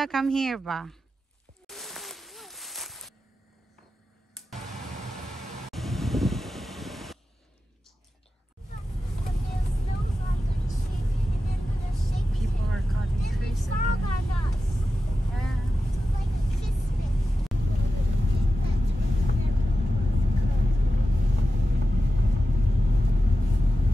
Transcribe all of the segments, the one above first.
Layla, come here ba?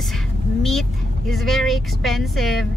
Since meat is very expensive.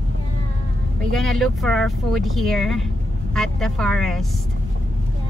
We're gonna look for our food here at the forest.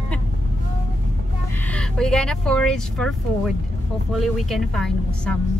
We're gonna forage for food. Hopefully we can find some.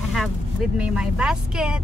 I have with me my basket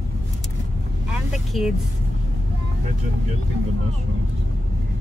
and the kids. Imagine getting the mushrooms.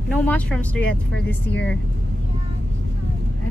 No mushrooms yet for this year.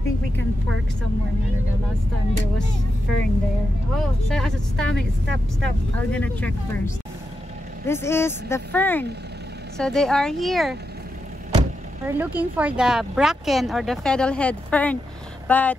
Think we can park somewhere near the last time there was fern there. Oh, so, so stop it. Stop, stop. I'm gonna check first. This is the fern. So they are here. We're looking for the bracken or the fiddlehead fern. But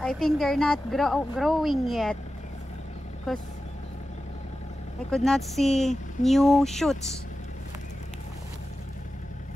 I think they're not grow growing yet. Because I could not see new shoots.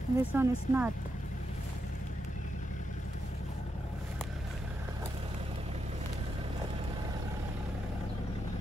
This one is not.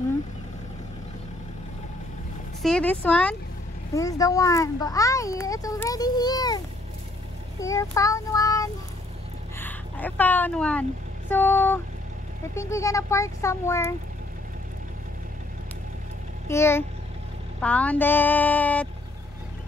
Hmm? See this one? This is the one. But ay, it's already here. Here, found one. I found one. So, I think we're gonna park somewhere. Here. Found it.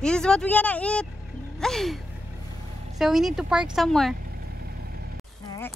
This is what we're gonna eat. so we need to park somewhere. Alright.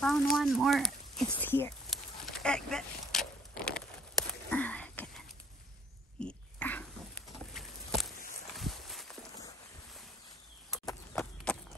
Found one more. It's here. Okay. Yeah.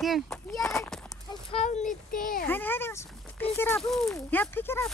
Here. Yeah, I found it there. Honey, honey, pick it up. Two. Yeah, pick it up.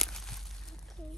Okay.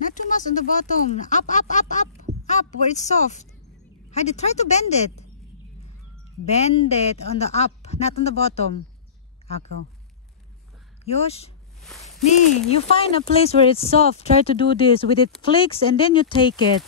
Not too much on the bottom. Up, up, up, up, up where it's soft. Heidi, try to bend it. Bend it on the up, not on the bottom. Ako. Yosh. Nee, you find a place where it's soft. Try to do this with it flicks and then you take it.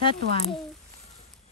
That one. Okay.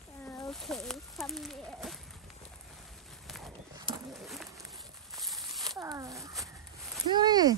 Uh, okay. Uh, Yuri.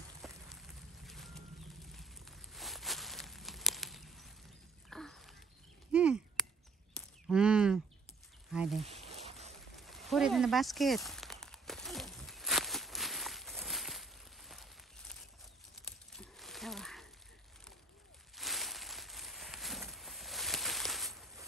Yeah. Hmm. Heidi. Put it in the basket.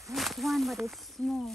There's one, but it's small.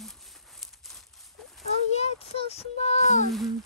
oh yeah, it's so small. Mm-hmm.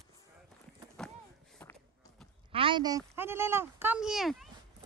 Heidi, Heidi, Layla, come here.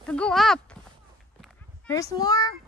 To go up. There's more.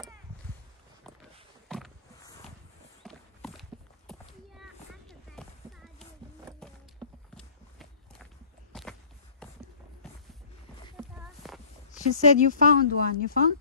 She said you found one. You found?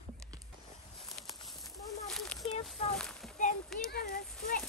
Mama, be careful. Then you're gonna slip.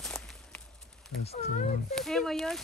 That's the Oh, one. it's a Hey, Mayosh.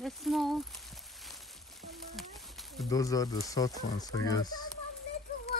The small. Those are the soft ones, I guess.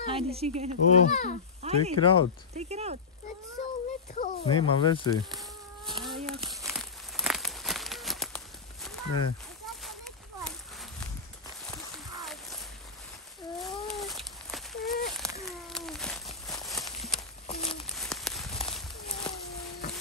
Heidi, she get it. Oh, Heidi, take it out. Take it out. That's so little. Nema veze. Oh, yes. Ne. I got the little one.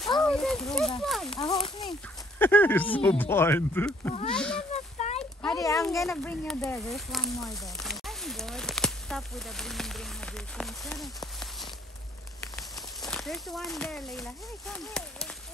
Oh, there's this one. Oh, it's me. You're so blind. Oh, I never find. Heidi, I'm gonna bring you there. There's one more there. I'm good. Stop with the bring bring of your things. There's one there, Layla. Hey, come.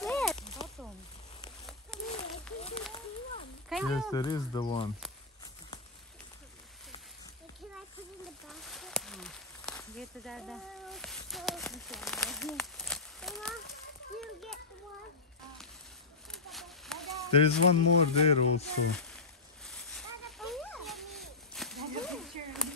Where? Bottom. I there's one. Can yes, you? that is the one. Can I put it in the basket? Oh, get to that. Oh, so. Mama, you get one. There is one more there also. Oh,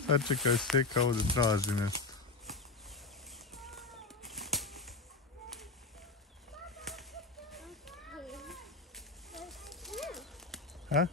Sad čekaj, sve kao da traži nešto. Huh?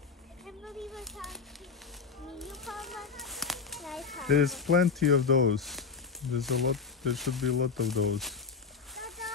There's plenty of those. There's a lot. There should be a lot of those. Dada,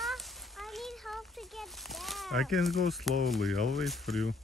I need help to get there. I can go slowly. I'll wait for you.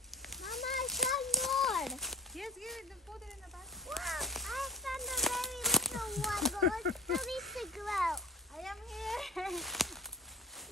Mama, I found more. Yes, give it. Put it in the basket. Wow, I found a very little one, but it still needs to grow. I am here.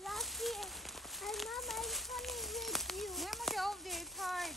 Last year, and Mom, I'm coming with you. Let me get over there. It's hard.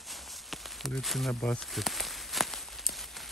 Put it in a basket.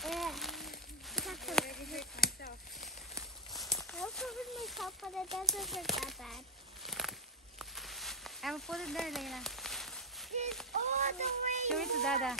Yeah. I already hurt myself. I also with myself, but it doesn't hurt that bad. I will put it there, Layla. It's all the way Show it to. Dada.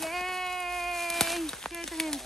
Yay! Show it to him.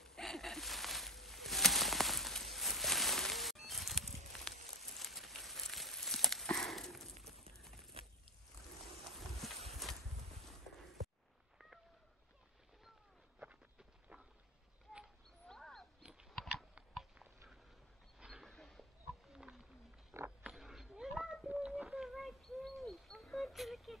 You're not doing it the right way. I'm going to look at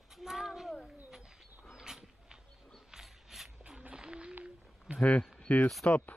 flowers. Hey, here, stop.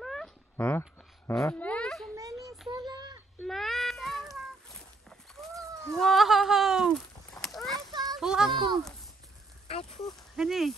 Ma, Huh? Huh? Ma, so many, Ma. Wow! I found Pulako. I put. Hani?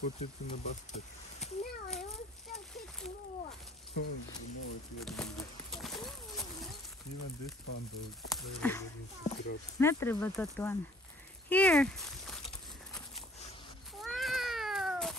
Put it in the basket. No, I want to pick more. Even this one, though, very, very good. Not riba that one. Here. Wow.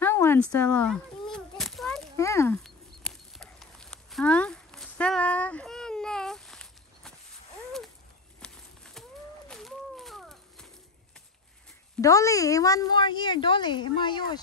That one, Stella. You mean this one? Yeah. Huh? Stella. And uh, more. Dolly, one more here. Dolly, Emayos.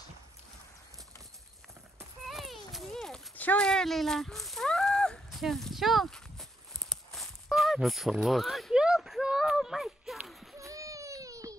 Hey. Here. Show her, Leila. Oh, Show. Show. That's a lot. look! Oh my God! Hey.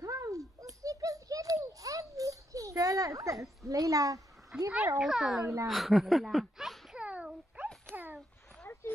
Come. Chica's getting everything. Stella, St- Leila. Give her also, Leila. Leila. Echo. Echo.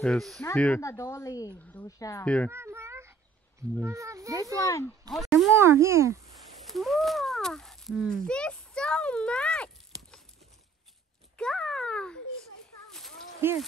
Yes, Not here, on the dolly, Dusha. here. Mama. Yes. This one. Oh, and more here. More. Mm. There's so much. God. Here.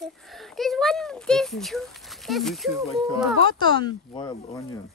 There's one. There's two. There's This is two like a- more. bottom. Wild onion.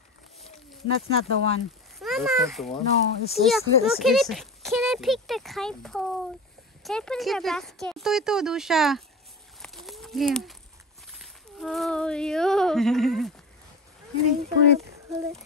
That's not the one. Mama. That's not the one? No, it's, Yeah. it's, Look, it's, can I it's, pick, can I pick the kite pole? Can I put it in Keep the basket? Ito, ito, Dusha. Here. Oh, yeah. Here, Put it. Put it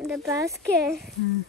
in the basket. Mm.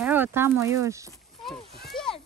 Evo, tamo još. There's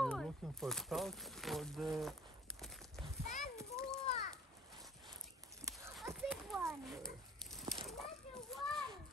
You're looking for stalks or the... There's more. A big one.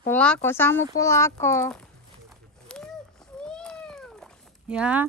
Polako, samo polako. Yeah.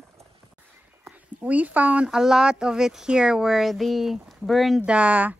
We found a lot of it here where they burned the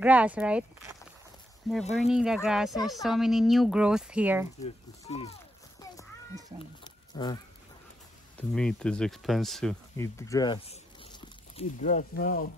grass, right? They're burning the grass. There's so many new growth here. Yes, you see. Uh, the meat is expensive. Eat the grass. Eat grass now.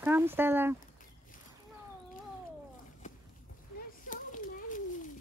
Come, Stella. No. There's so many.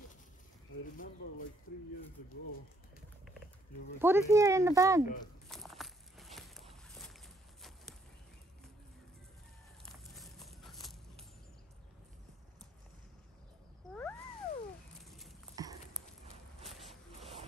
I remember like three years ago. You were Put it here in the bag.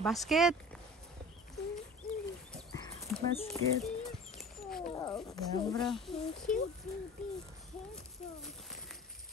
Basket. Basket. Dobra. Cute. Be careful.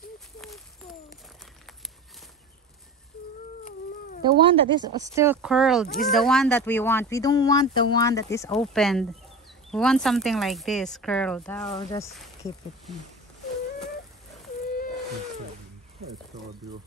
Be careful. The one that is still curled is the one that we want. We don't want the one that is opened. We want something like this, curled. I'll just keep it. I told you.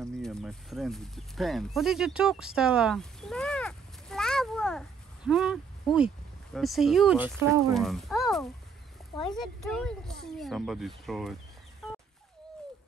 Come here, my friend with the pants. What did you took, Stella? Ma, flower. Huh? Uy, That's a the huge flower. One. Oh, Why is it doing here? Somebody throw it.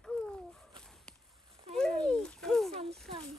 Go. Hey, go. Some sun.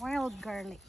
Wild garlic.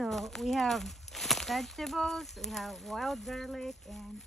So we have vegetables, we have wild garlic, and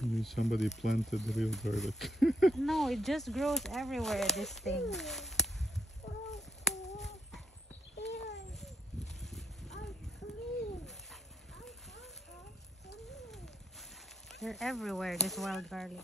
Maybe Somebody planted the real garlic. no, it just grows everywhere. This thing. They're everywhere. This wild garlic.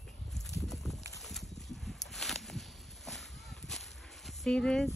See this?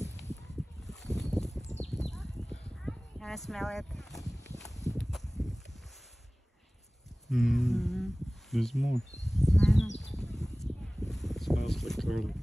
Can I smell it? Mm, Mm-hmm. there's more. I know. smells like garlic.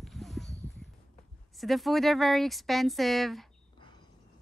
So the food are very expensive.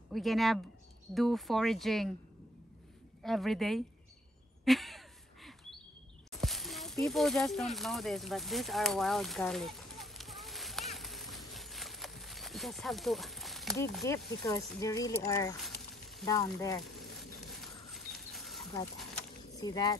We're gonna do foraging every day. People just don't know this, but these are wild garlic. You just have to dig deep because they really are down there. But see that?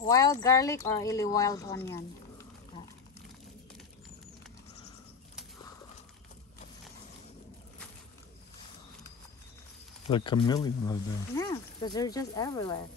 Wild garlic or really wild onion? Like a million of them. Yeah, because they're just everywhere.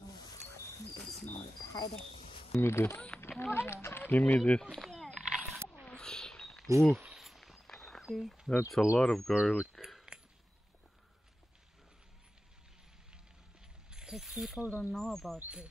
Oh, you can smell it. Hide it. Give me this. There we go. Give me this. Ooh, that's a lot of garlic. Because people don't know about it.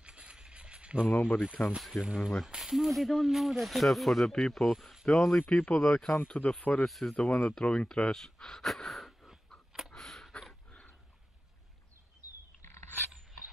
Well, nobody comes here anyway. No, they don't know that. Except for the people. The only people that come to the forest is the one that throwing trash.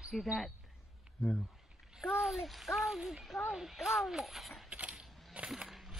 See that? Yeah. Garlic, garlic, garlic, garlic.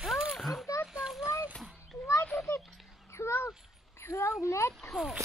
Oh, and that's the why, why do they throw, throw metal?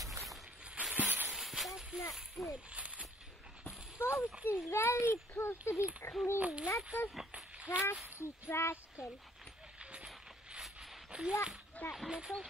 That's not good. Forest is very supposed to be clean, not just trashy trash can. Yeah, that metal,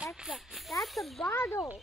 that's a, that's a bottle.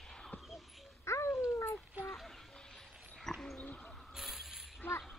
I don't like that. Mm. What?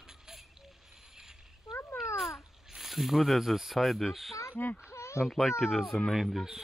It's good as a side dish. Yeah. Don't like it as a main dish.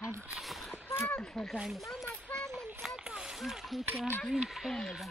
Hide it for garlic. Mama, come and get that. It's a green stone. again.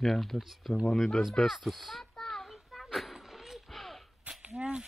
Yeah, that's the one with asbestos. Papa, we the paper. Yeah.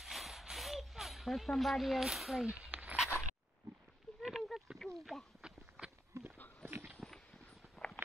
That's somebody else's place. He's putting the school.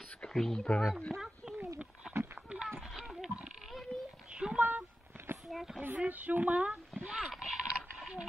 School bag. Is this Shuma? yeah.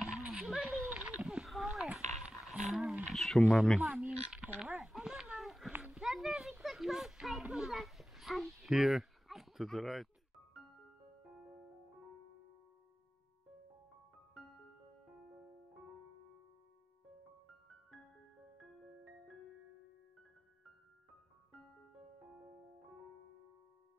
Mommy, it's forest. Shumami. Shuma means forest. Oh, Mama, that's where we put those papers at, at Here to the right.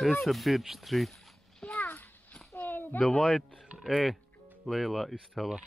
There's a white, birch tree. The white, eh, Layla, Estella.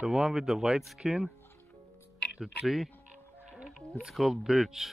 The one with the white skin, the tree, it's called birch.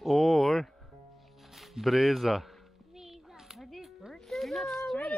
Or breza. Are they birds? They're not straight.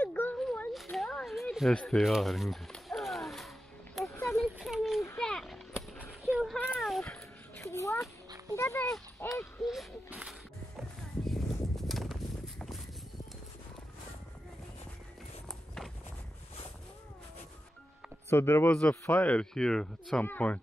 Yes, they are. Ugh. The sun is coming back to house to walk. Never is So there was a fire here at some point.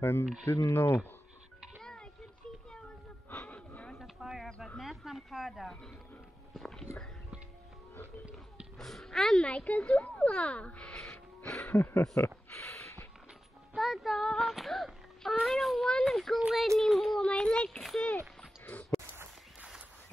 And didn't know. Yeah, I could see there was a There was a fire, but not some kada. I'm Micah Zula. Dada, I don't want to go anymore. My legs hurt.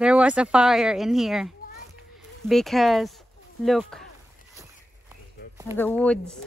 There was a fire in here because look the woods.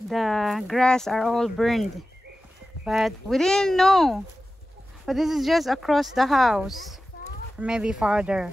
The grass are all burned. But we didn't know. But this is just across the house. Maybe farther.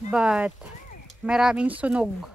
But maraming sunog.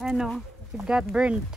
Ano? It got burnt.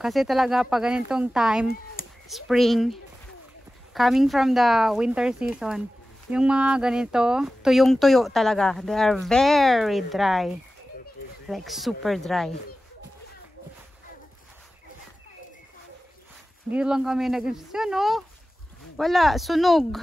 Kasi talaga pag ganitong time spring coming from the winter season, yung mga ganito, tuyong-tuyo talaga. They are very dry. Like super dry. Dito lang kami nag ano? Wala, sunog.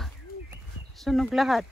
Sunog lahat.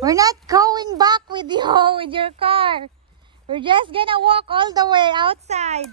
We're not going back with you with your car. We're just gonna walk all the way outside.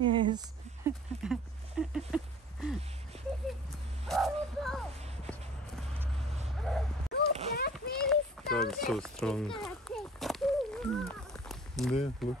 Yes. God, it's so strong. Mm. There, look.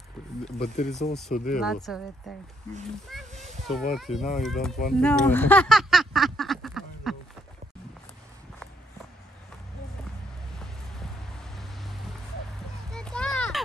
But there is also there. look. Of it there. Mm-hmm. So what? You now you don't want No. to go?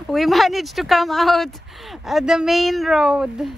we managed to come out at the main road.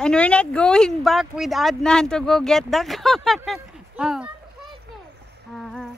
And we're not going back with Adnan to go get the car. oh. Ah.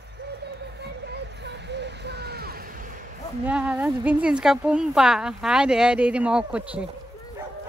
yeah, that's since Kapumpa. Hadi, hadi, di mo kutsi.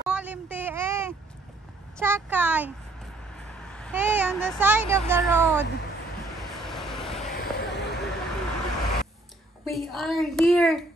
Olimte, eh. Chakay. Hey, on the side of the road. We are here.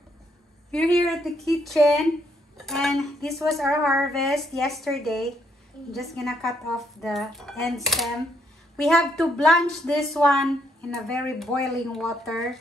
We're here at the kitchen. And this was our harvest yesterday. I'm just gonna cut off the end stem. We have to blanch this one in a very boiling water.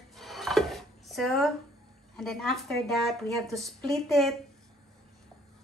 So, and then after that, we have to split it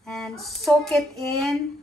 and soak it in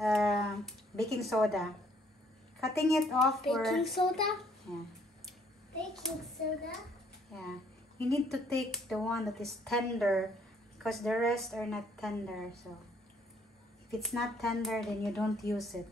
uh, baking soda. Cutting it off or Baking soda? yeah, Baking soda? yeah. You need to take the one that is tender because the rest are not tender. So if it's not tender, then you don't use it.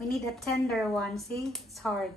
We need a tender one. See, it's hard.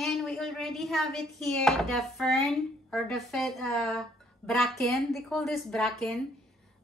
See. already have it here, the fern or the uh, bracken. They call this bracken.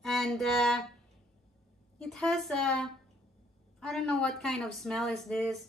And uh, it has a, I don't know what kind of smell is this.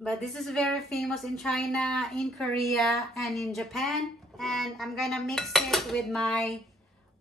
But this is very famous in China, in Korea, and in Japan. And I'm gonna mix it with my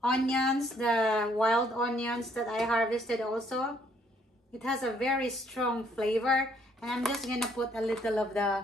onions, the wild onions that I harvested also. It has a very strong flavor. And I'm just gonna put a little of the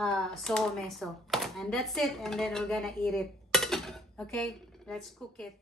uh, soho meso. And that's it. And then we're gonna eat it. Okay, let's cook it.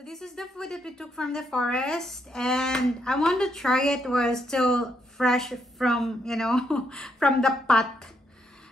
So this is the food that we took from the forest and I want to try it while still fresh from, you know, from the pot,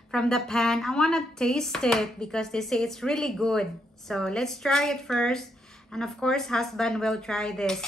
from the pan. I want to taste it because they say it's really good. So let's try it first. And of course, husband will try this.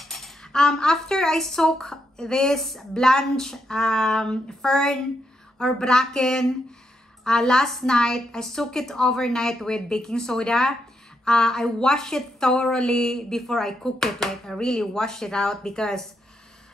Um, after I soak this blanch um, fern or bracken uh, last night, I soak it overnight with baking soda uh, I wash it thoroughly before I cook it. Like I really wash it out because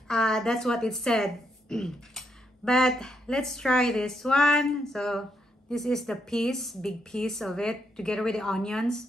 uh, that's what it said. but let's try this one. So this is the piece, big piece of it together with the onions.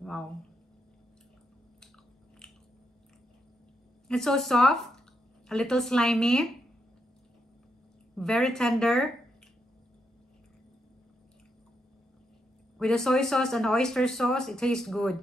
Wow. It's so soft, a little slimy, very tender. With the soy sauce and oyster sauce, it tastes good.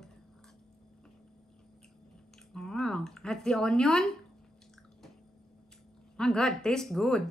Oh, that's the onion. Oh God, tastes good.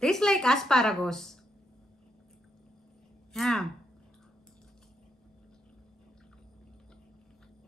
Tastes like asparagus. Yeah.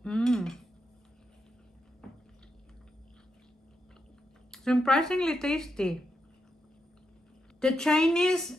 Mmm. Surprisingly tasty. The Chinese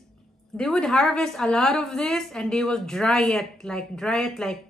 they would harvest a lot of this and they will dry it like dry it like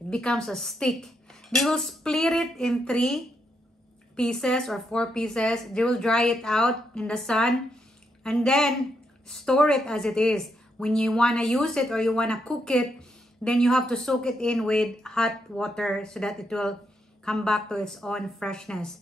it becomes a stick. They will split it in three pieces or four pieces. They will dry it out in the sun and then store it as it is. When you want to use it or you want to cook it then you have to soak it in with hot water so that it will come back to its own freshness.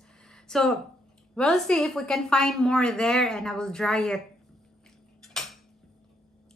So we'll see if we can find more there and i will dry it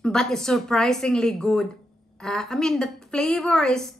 but it's surprisingly good. Uh, I mean, the flavor is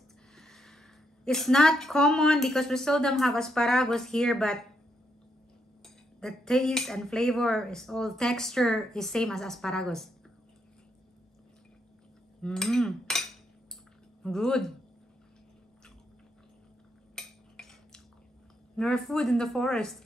it's not common because we seldom have asparagus here, but the taste and flavor is all texture is same as asparagus. Mmm. Good. There are food in the forest.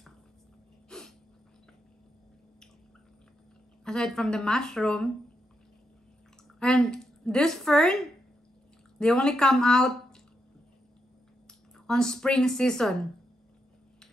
Aside from the mushroom. And this fern, they only come out on spring season.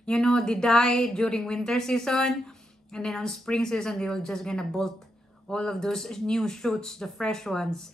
You know, they die during winter season. And then on spring season, they will just gonna bolt all of those new shoots, the fresh ones.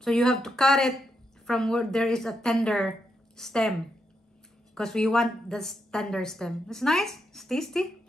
So you have to cut it from where there is a tender stem. Because we want the tender stem. It's nice. It's tasty.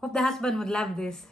Hope the husband would love this.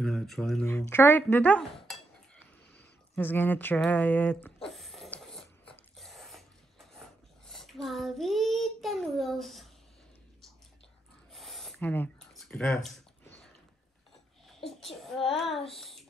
Can I try now? Try it, Dada. He's gonna try it. Suavita noodles. Ano? It's grass. It's us.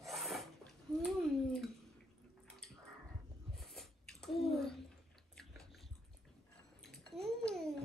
Mmm. Mmm.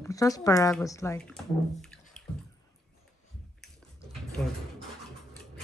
What's asparagus like? But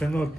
cannot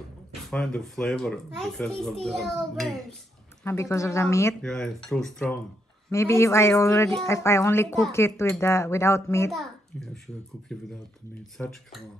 find the flavor because of the meat. worms. Ah, because of the meat? Yeah, it's too strong. Maybe if I already, if I only cook it with the without meat. Dada. Yeah, should I cook it without the meat? Such color.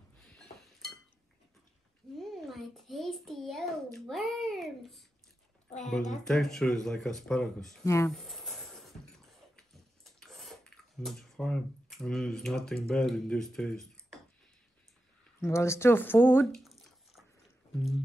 Mmm, my tasty yellow worms. Well, But the texture is like asparagus. Yeah. It's fine. I mean, there's nothing bad in this taste. Well, it's still food. Mm.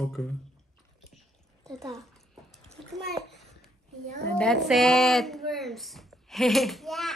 Okay. Dada. Look at my yellow That's it. worms. He's Yeah.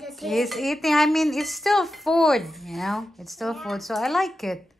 That's it. eating. I mean, it's still food, you know? It's still food, so I like it.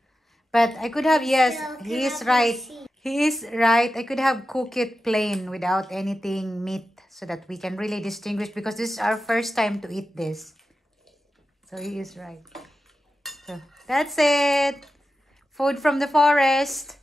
But I could have, yes, Still he is right. see. He is right. I could have cooked it plain without anything meat so that we can really distinguish because this is our first time to eat this. So he is right. So that's it. Food from the forest.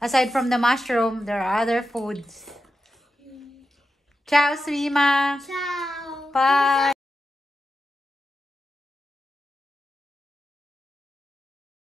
Aside from the mushroom, there are other foods. Ciao, Swima. Ciao. Bye.